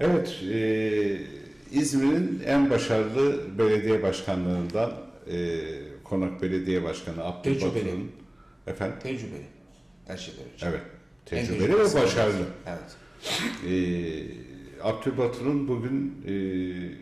Evet, e, İzmir'in en başarılı belediye başkanlarından e, Konak Belediye Başkanı Tecrübeli. efendim Tecrübeli. Her şeyden önce. evet En tecrübeli ve tecrübelisi. başarılı. Evet. E, Abdülbatur'un bugün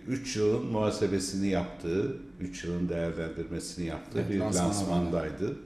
3 yılın muhasebesini yaptığı, 3 yılın değerlendirmesini yaptığı Evet, bir lansman lansmandaydı.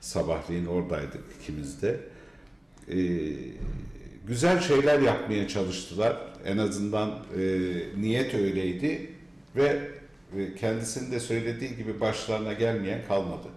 Sabahleyin oradaydık ikimiz de. E, güzel şeyler yapmaya çalıştılar. En azından e, niyet öyleydi ve e, kendisinin de söylediği gibi başlarına gelmeyen kalmadı.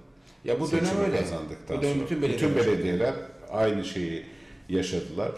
Ya bu dönem öyle. kazandıktan Bu dönem bütün belediye bütün belediyeler aynı şeyi yaşadılar.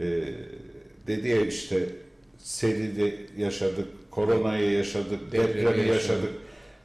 Ee, dedi ya işte seride yaşadık, koronayı yaşadık, Depremi depremi yaşadık. yaşadık.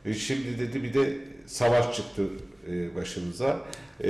E şimdi dedi bir de savaş çıktı e, başımıza. E,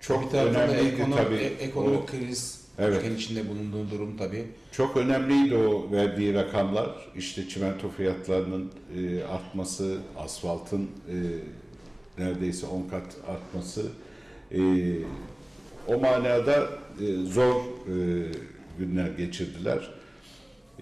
çok önemliydi ekonom- tabii. e- ekonomik O- kriz, Evet. ülkenin içinde bulunduğu durum tabii. çok önemliydi o verdiği rakamlar. İşte çimento fiyatlarının e, artması, asfaltın e, neredeyse 10 kat artması. E, o manada e, zor e, günler geçirdiler.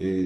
E,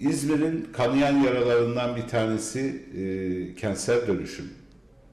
İzmir'in kanayan yaralarından bir tanesi e, kentsel dönüşüm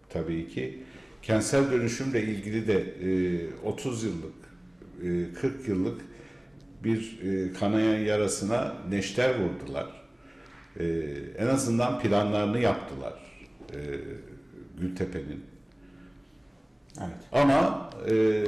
tabii ki. Kentsel dönüşümle ilgili de e, 30 yıllık, e, 40 yıllık bir e, kanayan yarasına neşter vurdular. E, en azından planlarını yaptılar e, Gültepe'nin. Evet. Ama e,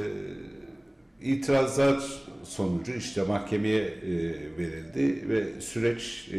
itirazlar sonucu işte mahkemeye e, verildi ve süreç e,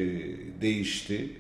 değişti.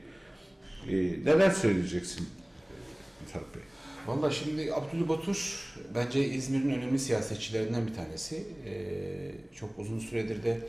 E, neler söyleyeceksin Mithat Bey? Valla şimdi Abdülbatur bence İzmir'in önemli siyasetçilerinden bir tanesi. Ee, çok uzun süredir de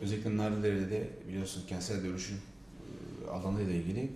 özellikle Narlıdere'de biliyorsun kentsel dönüşüm e, alanıyla ilgili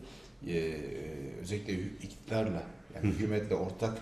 e, özellikle hü- iktidarla yani hükümetle ortak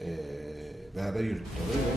e, beraber yürüttüler ve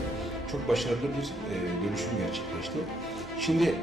çok başarılı bir e, dönüşüm gerçekleşti. Şimdi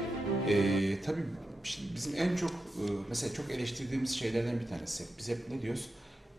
e, tabii şimdi bizim en çok e, mesela çok eleştirdiğimiz şeylerden bir tanesi. Biz hep ne diyoruz?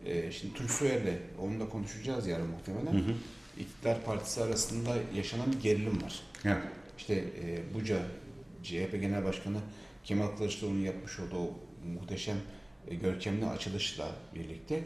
E, şimdi Tunç Soyer'le onunla konuşacağız yarın muhtemelen. İktidar partisi arasında yaşanan bir gerilim var. Evet. İşte e, Buca CHP Genel Başkanı Kemal Kılıçdaroğlu'nun yapmış olduğu o muhteşem e, görkemli açılışla birlikte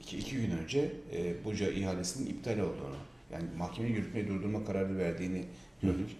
iki, iki gün önce e, Buca ihalesinin iptal olduğunu yani mahkemenin yürütmeyi durdurma kararı verdiğini gördük.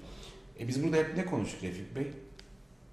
E, biz burada hep ne konuştuk Refik Bey?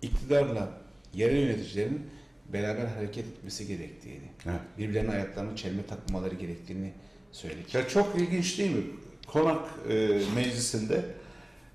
İktidarla yerel yöneticilerin beraber hareket etmesi gerektiğini, Evet. birbirlerinin ayaklarını çelme takmaları gerektiğini söyledik. Ya çok ilginç değil mi? Konak e, meclisinde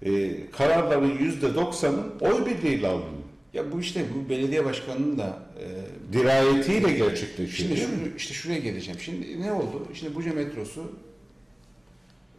e, kararların yüzde doksanı oy birliğiyle alınıyor. Ya bu işte bu belediye başkanının da e, Dirayetiyle gerçekleşiyor Şimdi şunu, işte şuraya geleceğim. Şimdi ne oldu? Şimdi Buca metrosu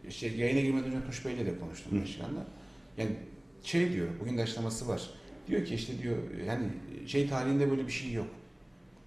işte yayına girmeden önce Tunç Bey'le de konuştum Hı. başkanla. Yani şey diyor, bugün de açıklaması var. Diyor ki işte diyor yani şey tarihinde böyle bir şey yok.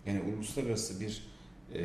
Yani uluslararası bir e,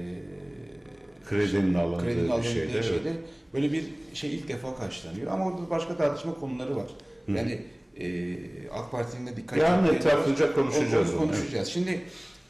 Kredinin alındığı kredinin bir alındığı şeyde. evet. böyle bir şey ilk defa karşılanıyor. Ama orada başka tartışma konuları var. Hı. Yani e, AK Parti'nin de dikkat var. etraflıca konuşacağız Onu onu. konuşacağız. Şimdi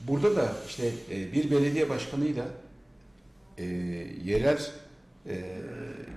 burada da işte e, bir belediye başkanıyla e, yerel e,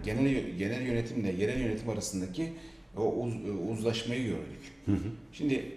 genel genel yönetimle yerel yönetim arasındaki o uz, uzlaşmayı gördük. Hı hı. Şimdi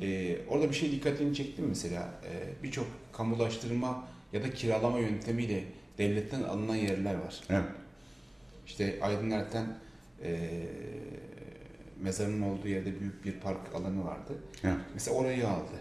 e, orada bir şey dikkatini çekti mi mesela? E, Birçok kamulaştırma ya da kiralama yöntemiyle devletten alınan yerler var. Evet. İşte Aydın Erten e, mezarının olduğu yerde büyük bir park alanı vardı. Evet. Mesela orayı aldı.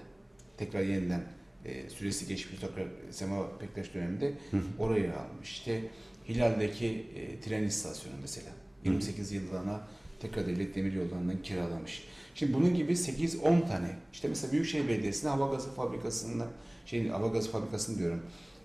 Tekrar yeniden e, süresi geçmiş tekrar Sema Pektaş döneminde Hı hı. orayı almış. İşte Hilal'deki e, tren istasyonu mesela. 28 yıllığına tekrar devlet demir yollarından kiralamış. Şimdi bunun gibi 8-10 tane işte mesela Büyükşehir Belediyesi'ne hava gazı fabrikasına şey hava gazı fabrikasını diyorum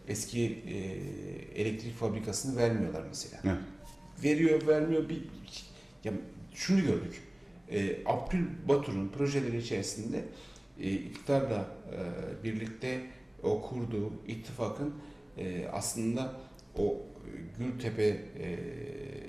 eski e, elektrik fabrikasını vermiyorlar mesela. Evet. Veriyor vermiyor bir ya şunu gördük. E, Abdül Batur'un projeleri içerisinde e, iktidarla e, birlikte o kurduğu ittifakın e, aslında o Gültepe e,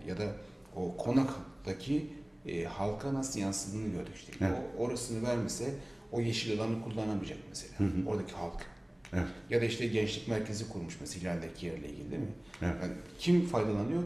ya da o konaktaki e, halka nasıl yansıdığını gördük işte. Evet. O orasını vermese o yeşil alanı kullanamayacak mesela. Hı hı. Oradaki halk. Evet. Ya da işte gençlik merkezi kurmuş mesela Hilal'deki yerle ilgili değil mi? Evet. Yani kim faydalanıyor?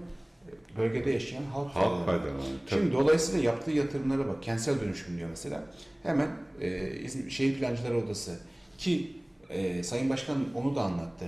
bölgede yaşayan halk, Halk faydalanıyor. faydalanıyor. Tabii. Şimdi dolayısıyla yaptığı yatırımlara bak. Kentsel dönüşüm diyor mesela. Hemen e, İzmir Şehir Plancılar Odası ki e, Sayın Başkan onu da anlattı.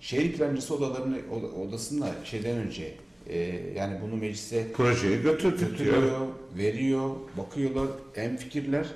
Şehir Plancısı odalarını oda- odasında şeyden önce e, yani bunu meclise Projeyi diyor. götürüyor, veriyor, bakıyorlar, en fikirler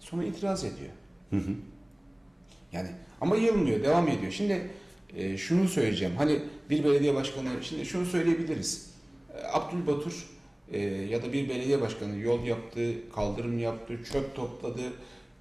sonra itiraz ediyor. Hı hı. Yani ama yılmıyor, devam ediyor. Şimdi e, şunu söyleyeceğim. Hani bir belediye başkanı, şimdi şunu söyleyebiliriz. E, Abdülbatur e, ya da bir belediye başkanı yol yaptı, kaldırım yaptı, çöp topladı,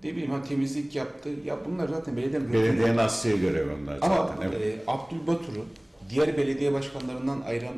ne bileyim ha temizlik yaptı. Ya bunlar zaten belediyenin Belediyenin asliye görevi onlar zaten. Ama evet. e, Abdülbatur'u diğer belediye başkanlarından ayıran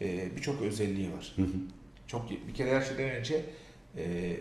e, birçok özelliği var. Hı hı. Çok bir kere her şeyden önce e,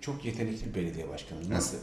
çok yetenekli bir belediye başkanı. Nasıl?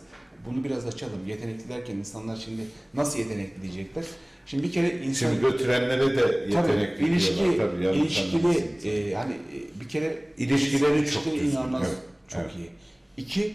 Bunu biraz açalım. Yetenekli derken insanlar şimdi nasıl yetenekli diyecekler. Şimdi bir kere insan Şimdi götürenlere de yetenekli tabii ilişki diyorlar. Tabii, ilişkili e, hani e, bir kere İlişkileri çok inanılmaz evet, çok evet. iyi. İki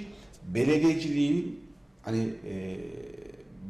belediyeciliği hani e,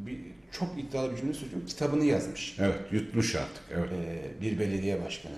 bir, çok iddialı bir cümle söylüyorum. Kitabını yazmış. Evet, yutmuş artık. Evet. e, bir belediye başkanı.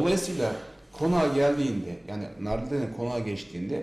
Dolayısıyla konağa geldiğinde yani Narlıdere'nin konağa geçtiğinde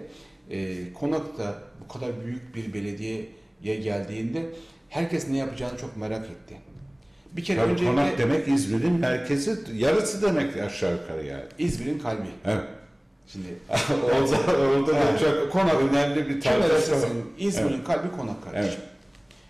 e, konakta bu kadar büyük bir belediyeye geldiğinde herkes ne yapacağını çok merak etti. Bir kere Tabii öncelikle konak demek İzmir'in merkezi, yarısı demek aşağı yukarı yani. İzmir'in kalbi. Evet. Şimdi orada, orada da Evet. çok konak önemli bir tartışma İzmir'in kalbi konak kardeşim. Evet.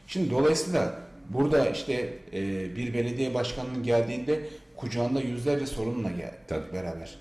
Şimdi dolayısıyla burada işte e, bir belediye başkanının geldiğinde kucağında yüzlerce sorunla geldi Tabii. beraber.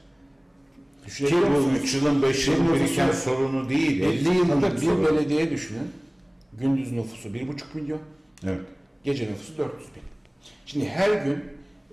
Ki bu musunuz? 3 yılın 5 yılın Bir biriken sorunu değil. Bir- 50 yılın Tabii bir sorunu. belediye düşünün. Gündüz nüfusu 1,5 milyon, Evet. gece nüfusu 400 bin. Şimdi her gün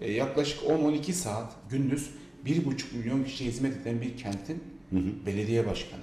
e, yaklaşık 10-12 saat gündüz 1,5 milyon kişiye hizmet eden bir kentin Hı hı. belediye başkanı.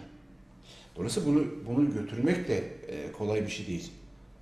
Dolayısıyla bunu bunu götürmek de e, kolay bir şey değil.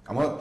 Ama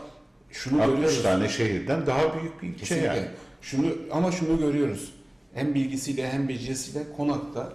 şunu 60 görüyoruz. tane şehirden daha büyük bir ilçe Kesinlikle. yani. Şunu ama şunu görüyoruz. Hem bilgisiyle hem becerisiyle Konak'ta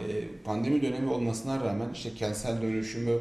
e, pandemi dönemi olmasına rağmen işte kentsel dönüşümü,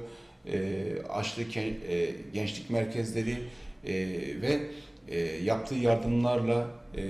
e, açlık, e, gençlik merkezleri e, ve e, yaptığı yardımlarla e,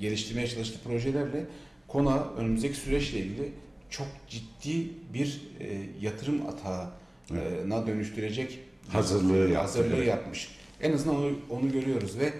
geliştirmeye çalıştığı projelerle Konak'ı önümüzdeki süreçle ilgili çok ciddi bir e, yatırım atağına dönüştürecek Hazırlığı yaptı, hazırlığı evet. yapmış. En azından onu, onu görüyoruz ve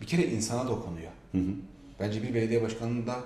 bir kere insana dokunuyor. Hı hı. Bence bir belediye başkanında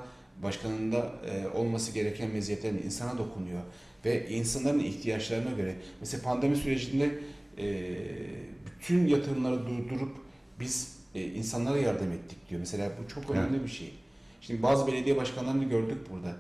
başkanında e, olması gereken meziyetlerin insana dokunuyor ve insanların ihtiyaçlarına göre. Mesela pandemi sürecinde e, bütün yatırımları durdurup biz e, insanlara yardım ettik diyor. Mesela bu çok önemli bir şey. Şimdi bazı belediye başkanlarını gördük burada.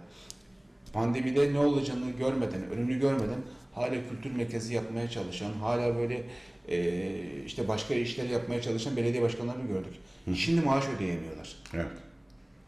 Pandemide ne olacağını görmeden, önünü görmeden hala kültür merkezi yapmaya çalışan, hala böyle e, işte başka işler yapmaya çalışan belediye başkanlarını gördük. Hı. Şimdi maaş ödeyemiyorlar. Evet.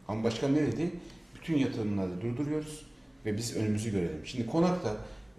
Ama başkan ne dedi? Bütün yatırımları durduruyoruz ve biz önümüzü görelim. Şimdi Konak'ta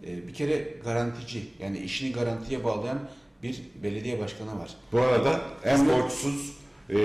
e, bir kere garantici yani işini garantiye bağlayan bir belediye başkanı var. Bu arada en borçsuz, e,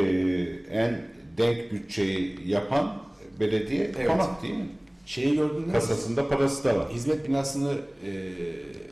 en denk bütçeyi yapan belediye Evet. konak değil mi? Şeyi gördünüz mü? Kasasında parası da var. Hizmet binasını e,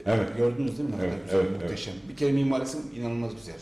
Evet. gördünüz değil mi? Evet, güzel, evet, muhteşem. Bir kere mimarisi inanılmaz güzel.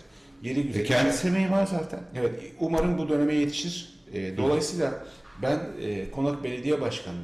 Yeri güzel. E kendisi mimar zaten. Evet, umarım bu döneme yetişir. E, dolayısıyla ben e, Konak Belediye Başkanı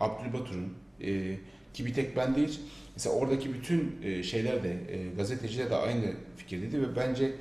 Abdülbatur'un e, ki bir tek ben değil, mesela oradaki bütün e, şeyler de, e, gazeteciler de aynı fikirdeydi ve bence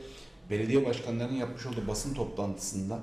belediye başkanlarının yapmış olduğu basın toplantısında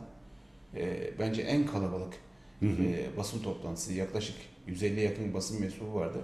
e, bence en kalabalık Hı hı. e, basın toplantısı, yaklaşık 150'ye yakın basın mensubu vardı.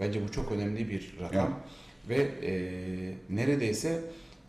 Bence bu çok önemli bir rakam ve e, neredeyse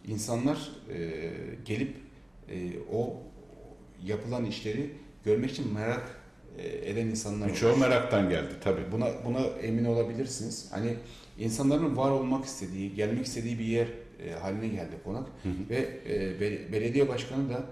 insanlar e, gelip e, o yapılan işleri görmek için merak eden insanlar Birçoğu olmuş. meraktan geldi tabii. Buna buna emin olabilirsiniz. Hani insanların var olmak istediği, gelmek istediği bir yer e, haline geldi konak Hı hı. ve e, be- belediye başkanı da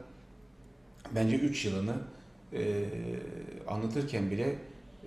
bence 3 yılını e, anlatırken bile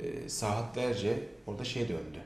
e, saatlerce orada şey döndü.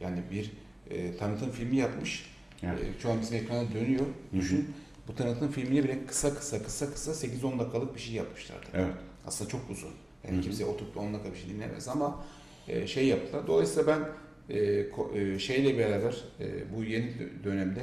Yani bir e, tanıtım filmi yapmış. Evet. E, şu an bizim ekrana dönüyor. Hı hı. Düşün. Bu tanıtım filmini bile kısa kısa kısa kısa 8-10 dakikalık bir şey yapmışlardı. Evet. Aslında çok uzun. Yani Hı hı. kimse oturup da 10 dakika bir şey dinlemez ama e, şey yaptılar. Dolayısıyla ben e, e, şeyle beraber e, bu yeni dö- dönemde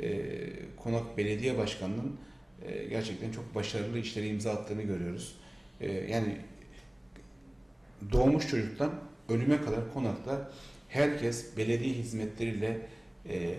e, Konak Belediye Başkanı'nın e, gerçekten çok başarılı işleri imza attığını görüyoruz. E, yani doğmuş çocuktan ölüme kadar konakta herkes belediye hizmetleriyle e,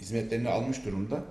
hizmetlerini almış durumda.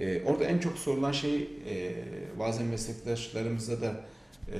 E, orada en çok sorulan şey e, bazen meslektaşlarımıza da e,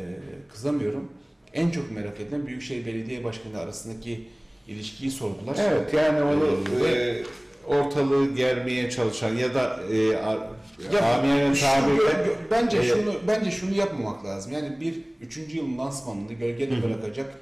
kızamıyorum. En çok merak edilen Büyükşehir Belediye Başkanı arasındaki ilişkiyi sordular. Evet yani onu Ee, e, ortalığı germeye çalışan ya da e, tabirle gö- bence e, şunu bence şunu yapmamak lazım. Yani bir üçüncü yılın lansmanını gölgede bırakacak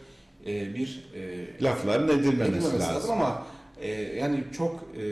e, bir e, lafların edilmemesi edilmemesi lazım. lazım ama e, yani çok e,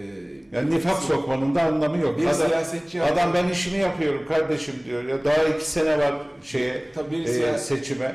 Yani nifak sokmanın da anlamı yok. bir Adam, siyasetçi adam ben işimi yapıyorum kardeşim diyor ya daha iki sene var şeye tabii bir, e, siya- seçime.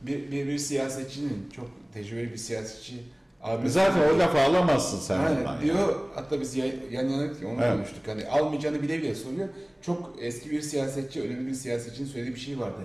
bir, bir, bir siyasetçinin çok tecrübeli bir siyasetçi abi Zaten o lafı alamazsın sen Aynen, diyor hatta biz yan yana gittik, onu Evet. konuştuk. Hani almayacağını bile bile soruyor. Çok eski bir siyasetçi, önemli bir siyasetçinin söylediği bir şey vardı.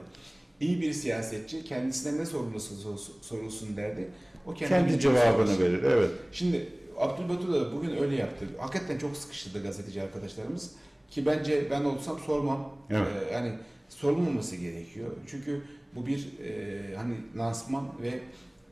İyi bir siyasetçi kendisine ne sorulursa sor- sorulsun derdi. O Kendi bildiği cevabını verir. Evet. Şimdi Abdülbatu da bugün öyle yaptı. Hakikaten çok sıkıştırdı gazeteci arkadaşlarımız. Ki bence ben olsam sormam. Evet. Ee, yani sorulmaması gerekiyor. Çünkü bu bir e, hani lansman ve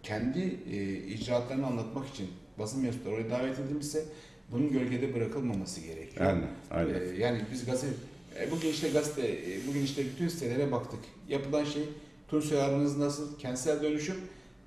kendi e, icraatlarını anlatmak için basın mensupları oraya davet edilmişse bunun gölgede bırakılmaması gerekiyor. Aynen. Aynen. Ee, yani biz gazete e, bugün işte gazete e, bugün işte bütün sitelere baktık. Yapılan şey Tunç Yarınız nasıl? Kentsel dönüşüm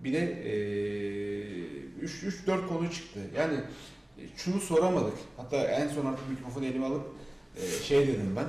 bir de 3 3 4 konu çıktı. Yani e, şunu soramadık. Hatta en son artık mikrofonu elime alıp e, şey dedim ben.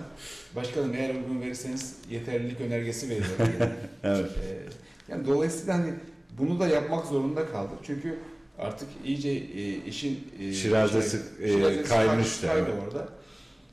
Başkanım eğer uygun verirseniz yeterlilik önergesi veriyorum. Evet. Ee, yani dolayısıyla hani bunu da yapmak zorunda kaldık. Çünkü artık iyice e, işin e, Şirazesi, e, şirazesi kaymıştı, kaydı evet. orada.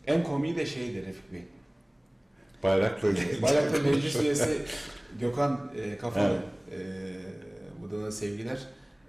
En komiği de şeydi Refik Bey. Bayrakla Bayraktar Meclis Üyesi Gökhan e, Kafalı. E, buradan da sevgiler.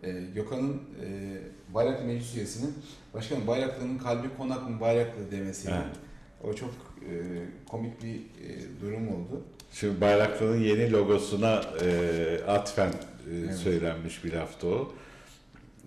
E, Gökhan'ın e, Bayraktar Meclis Üyesi'nin Başkanım Bayraklı'nın kalbi konak mı Bayraklı demesi. Evet. O çok e, komik bir e, durum oldu. Şimdi Bayraklı'nın yeni logosuna e, atfen e, Evet. söylenmiş bir lafta o.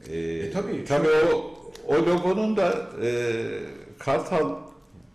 E, E, tabii. tabii o, o logonun da e, Kartal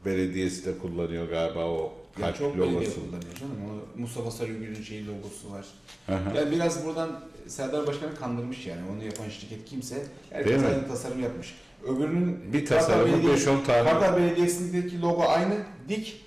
Belediyesi de kullanıyor galiba o Ya kalp çok belediye logosunu. kullanıyor canım. Onu Mustafa Sarıgül'ün şeyi logosu var. Hı. Yani biraz buradan Serdar Başkan'ı kandırmış yani. Onu yapan şirket kimse. Herkes aynı tasarım yapmış. Öbürünün Bir tasarımı Belediyesi- 5-10 tane. Kartal Belediyesi'ndeki logo aynı. Dik.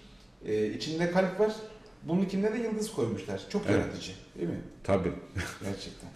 Ee, içinde kalp var. Bununkinde de yıldız koymuşlar. Çok Evet. yaratıcı. Değil mi? Tabii. Gerçekten.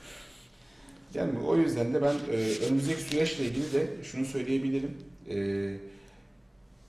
Yani o yüzden de ben e, önümüzdeki süreçle ilgili de şunu söyleyebilirim. E,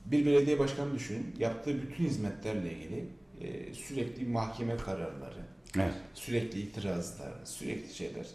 bir belediye başkanı düşünün. Yaptığı bütün hizmetlerle ilgili e, sürekli mahkeme kararları, Evet. sürekli itirazlar, sürekli şeyler.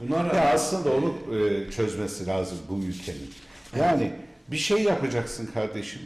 Bunlar Ya aslında onu e, çözmesi lazım bu ülkenin. Yani bir şey yapacaksın kardeşim.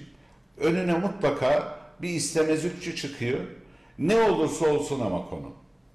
Önüne mutlaka bir istemezlikçi çıkıyor. Ne olursa olsun ama konu.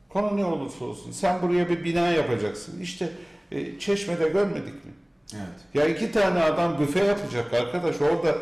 Konu ne olursa olsun. Sen buraya bir bina yapacaksın. İşte e, Çeşme'de görmedik mi? Evet. Ya iki tane adam büfe yapacak arkadaş. Orada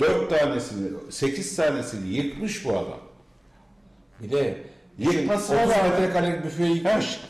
dört tanesini, sekiz tanesini yıkmış bu adam. Bir de Yıkmasına 30 rağmen- metrekarelik büfeyi yıkmış.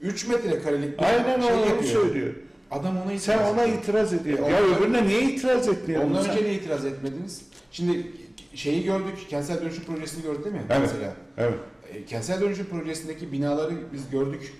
3 metrekarelik bir Aynen şey onu yapıyor. söylüyor. Adam ona itiraz Sen ona ediyor. itiraz ediyorsun. E, Ya ondan- öbürüne niye itiraz etmiyorsun Ondan önce niye itiraz etmediniz? Şimdi şeyi gördük, kentsel dönüşüm projesini gördük değil mi? Evet. Mesela. Evet. E, kentsel dönüşüm projesindeki binaları biz gördük.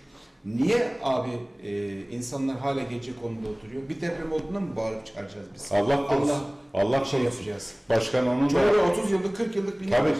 Niye abi e, insanlar hala gece konuda oturuyor? Bir deprem olduğunda mı bağırıp çağıracağız biz? Allah korusun. Allah Allah şey korusun. yapacağız. Başkan onun da Böyle 30 yıllık 40 yıllık bina tabii var.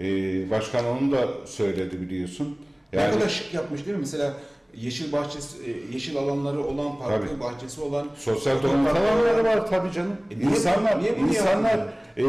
e, başkan onu da söyledi biliyorsun. Ne Yani kadar şık yapmış değil mi? Mesela yeşil bahçesi, e, yeşil alanları olan, parkı Tabii. bahçesi olan sosyal Otopark- donatı alanları var tabii canım. E niye- insanlar niye insanlar yapmıyor? E,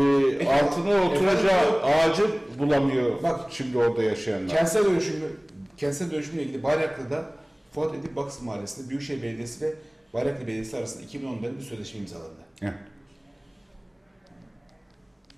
altına oturacağı ağacı bulamıyor. Bak, şimdi orada yaşayanlar. Kentsel dönüşümü, kentsel dönüşümle ilgili Bayraklı'da Fuat Edip Baksı Mahallesi'nde Büyükşehir Belediyesi ve Bayraklı Belediyesi arasında 2010'da bir sözleşme imzalandı. Heh.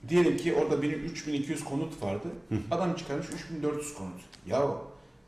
Diyelim ki orada benim 3200 konut vardı. Adam çıkarmış 3400 konut. Ya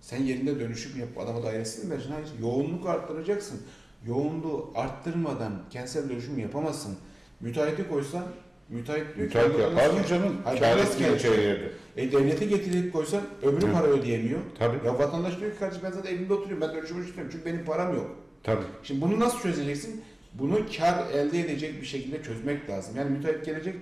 sen yerinde dönüşüm yap adama dairesini mi vereceksin? Hayır. Yoğunluk arttıracaksın. Yoğunluğu arttırmadan kentsel dönüşüm yapamazsın. Müteahhiti koysan müteahhit diyor ki, Müteahhit "Ben yapar mı canım? Hayır, Kâr ben nasıl etmeyeceği geleceğim?" yerde. E devlete getirip koysan öbürü Hı. para ödeyemiyor. Tabii. Ya vatandaş diyor ki kardeşim ben zaten evimde oturuyorum. Ben dönüşüm istiyorum çünkü benim param yok. Tabii. Şimdi bunu nasıl çözeceksin? Bunu kar elde edecek bir şekilde çözmek lazım. Yani müteahhit gelecek,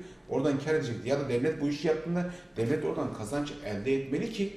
oradan kar edecek. Ya da devlet bu işi yaptığında devlet oradan kazanç elde etmeli ki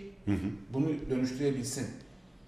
bunu dönüştürebilsin.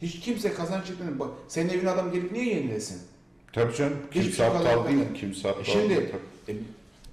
Hiç kimse kazanç çıkmıyor. Bak senin evine adam gelip niye yenilesin? Tabii canım. Kimse şey aptal kazanmadan. değil. Kimse aptal E şimdi e,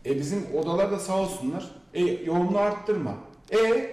e bizim odalarda sağ olsunlar. E yoğunluğu arttırma. E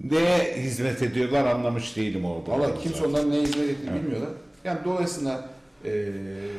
Neye hizmet ediyorlar anlamış değilim orada. valla kimse onların ne hizmet ettiğini Evet. bilmiyorlar. Yani dolayısıyla e,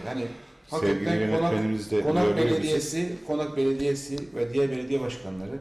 hani hakikaten konak, konak belediyesi, konak belediyesi ve diğer belediye başkanları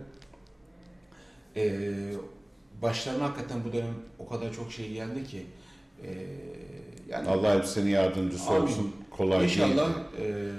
e, başlarına hakikaten bu dönem o kadar çok şey geldi ki e, yani Allah hepsinin yardımcısı Amin. olsun. Kolay inşallah değil. e,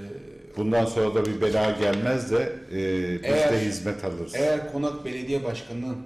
Bundan sonra da bir bela gelmez de e, biz Eğer- de hizmet alırız. eğer konak belediye başkanının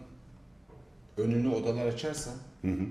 önünü odalar açarsa Hı hı.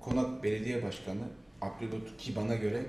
Konak Belediye Başkanı Abdülhamit ki bana göre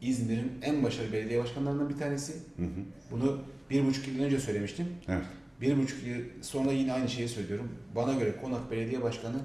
İzmir'in en başarılı belediye başkanlarından bir tanesi. Hı hı. Bunu bir buçuk yıl önce söylemiştim. Evet. Bir buçuk yıl sonra yine aynı şeyi söylüyorum. Bana göre Konak Belediye Başkanı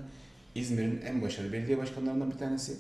İzmir'in en başarılı belediye başkanlarından bir tanesi.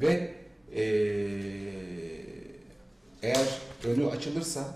Ve eee, eğer önü açılırsa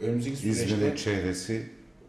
önümüzdeki süreçte İzmir'in çehresi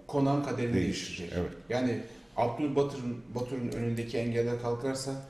konağın kaderini Değişir, değiştirecek. evet. Yani Abdülbatur'un Batur'un önündeki engeller kalkarsa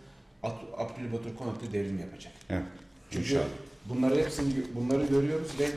At- Abdülbatur konakta devrim yapacak. evet. Çünkü İnşallah. bunları hepsini bunları görüyoruz ve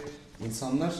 insanlar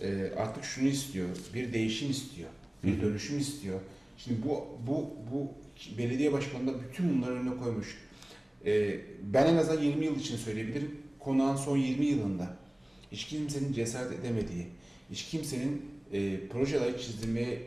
e, artık şunu istiyor. Bir değişim istiyor. Bir dönüşüm istiyor. Şimdi bu bu bu belediye başkanı da bütün bunları önüne koymuş. E, ben en azından 20 yıl için söyleyebilirim. Konağın son 20 yılında hiç kimsenin cesaret edemediği, hiç kimsenin e, projeleri çizdirmeye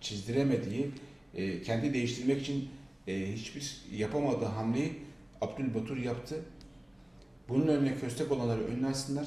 çizdiremediği, e, kendi değiştirmek için e, hiçbir yapamadığı hamleyi Abdülbatur yaptı. Bunun önüne köstek olanları önüne açsınlar.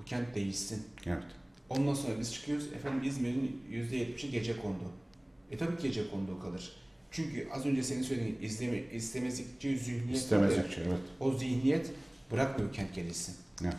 Bu kent değişsin. Evet. Ondan sonra biz çıkıyoruz. Efendim İzmir'in %70'i gece kondu. E tabii gece konduğu kalır. Çünkü az önce senin söylediğin izleme, istemezlikçi zihniyet İstemezlikçe evet. o zihniyet bırakmıyor kent gelişsin. evet.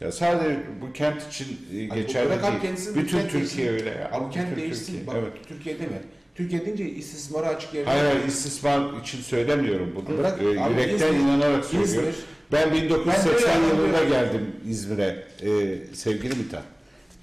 Ya sadece bu kent için e, Hani geçerli değil. Bütün kent Türkiye değişsin. öyle ya. Abi kent Bütün değişsin. Türkiye, Bak Evet. Türkiye deme. Türkiye deyince istismara açık yerler. Hayır hayır istismar için söylemiyorum bunu. Bırak, Ee, yürekten İzmir- inanarak söylüyorum. İzmir, Ben Ben 1980 böyle yılında geldim İzmir'e e, sevgili Mithat.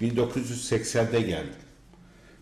1980'de geldim.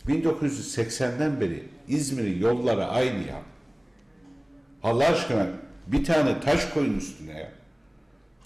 1980'den beri İzmir'in yolları aynı ya. Allah aşkına bir tane taş koyun üstüne ya.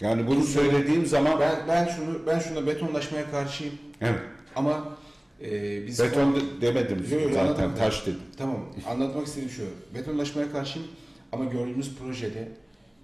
Yani bunu söylediğim zaman ben, ben şunu ben şuna betonlaşmaya karşıyım. evet, Ama e, biz beton de- demedim Yo, yo, zaten anladım. taş dedim. Tamam. Anlatmak istediğim şu. Betonlaşmaya karşıyım ama gördüğümüz projede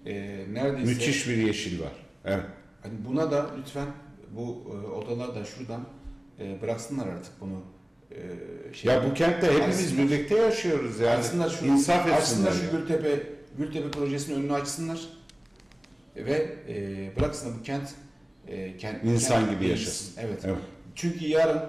e, neredeyse Müthiş bir yeşil var. Evet. hani buna da lütfen bu e, odalar da şuradan e, bıraksınlar artık bunu. E, şey, Ya bu kentte hepimiz Açsınlar. birlikte yaşıyoruz yani. açsınlar şu, İnsaf etsinler. açsınlar şu. Gültepe Gültepe projesinin önünü açsınlar ve e, bıraksınlar bu kent e, kent, İnsan kent gibi yaşasın. Evet. Evet. Çünkü yarın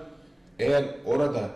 eğer orada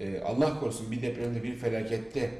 e, Allah korusun bir depremde bir felakette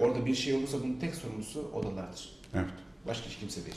orada bir şey olursa bunun tek sorumlusu odalardır. Evet. Başka hiç kimse değil.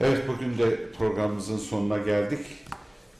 Evet bugün de programımızın sonuna geldik.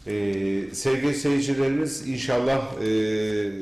Ee, sevgili seyircilerimiz inşallah e,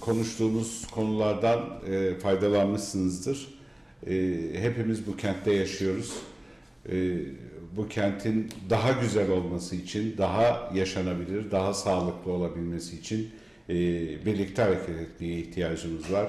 konuştuğumuz konulardan e, faydalanmışsınızdır. E, hepimiz bu kentte yaşıyoruz. E, bu kentin daha güzel olması için, daha yaşanabilir, daha sağlıklı olabilmesi için e, birlikte hareket etmeye ihtiyacımız var.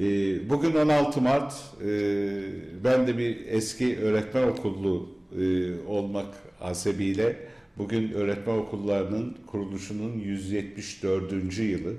Ee, Bugün 16 Mart, ee, ben de bir eski öğretmen okulu ee, olmak hasebiyle bugün öğretmen okullarının kuruluşunun 174. yılı.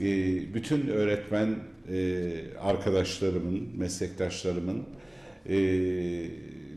Ee, Bütün öğretmen ee, arkadaşlarımın, meslektaşlarımın ee,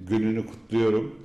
gününü kutluyorum.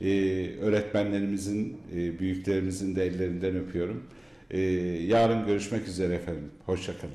Ee, Öğretmenlerimizin, ee, büyüklerimizin de ellerinden öpüyorum. Ee, Yarın görüşmek üzere efendim. Hoşçakalın.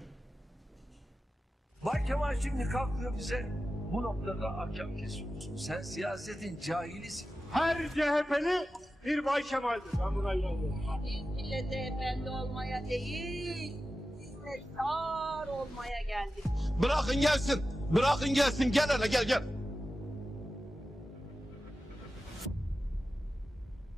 Bay Kemal şimdi kalkıyor bize bu noktada ahkam kesiyorsun. Sen siyasetin cahilisin. Her CHP'li bir Bay Kemal'dir. Ben buna inanıyorum. Biz millete efendi olmaya değil, hizmetkar olmaya geldik. Bırakın gelsin. Bırakın gelsin. Gel hele gel gel.